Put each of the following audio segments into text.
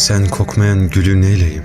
Sen kokmayan gülü neyleyim?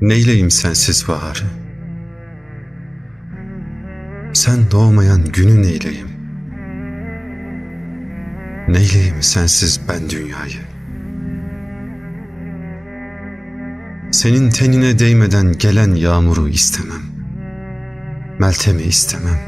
Neyleyim sensiz baharı? Sen doğmayan günü neyleyim? Neyleyim sensiz ben dünyayı? Senin tenine değmeden gelen yağmuru istemem. Meltemi istemem.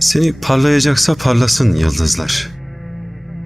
Seni parlayacaksa parlasın yıldızlar.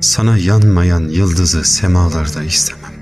Sana yanmayan yıldızı semalarda istemem.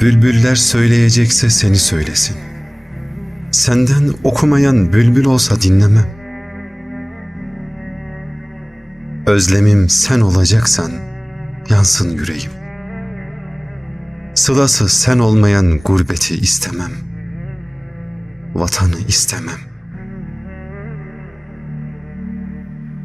Bülbüller söyleyecekse seni söylesin. Senden okumayan bülbül olsa dinlemem. Özlemim sen olacaksan yansın yüreğim. Sılası sen olmayan gurbeti istemem. Vatanı istemem.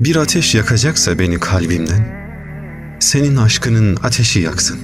Bir ateş yakacaksa beni kalbimden, senin aşkının ateşi yaksın.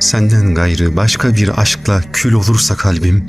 Senden gayrı başka bir aşkla kül olursa kalbim,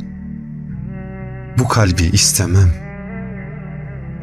bu kalbi istemem.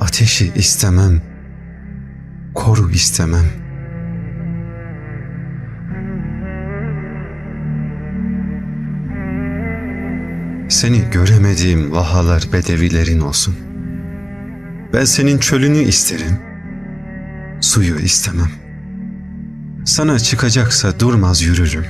Ateşi istemem. Koru istemem. Seni göremediğim vahalar bedevilerin olsun. Ben senin çölünü isterim. Suyu istemem. Sana çıkacaksa durmaz yürürüm.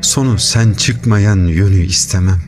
Sonu sen çıkmayan yönü istemem.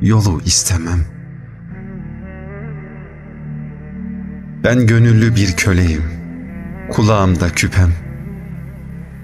Yolu istemem. Ben gönüllü bir köleyim. Kulağımda küpem.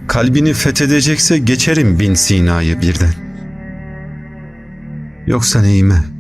Kalbini fethedecekse geçerim bin Sina'yı birden. Yoksa neyime?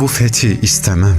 Bu fethi istemem.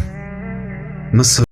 Mısır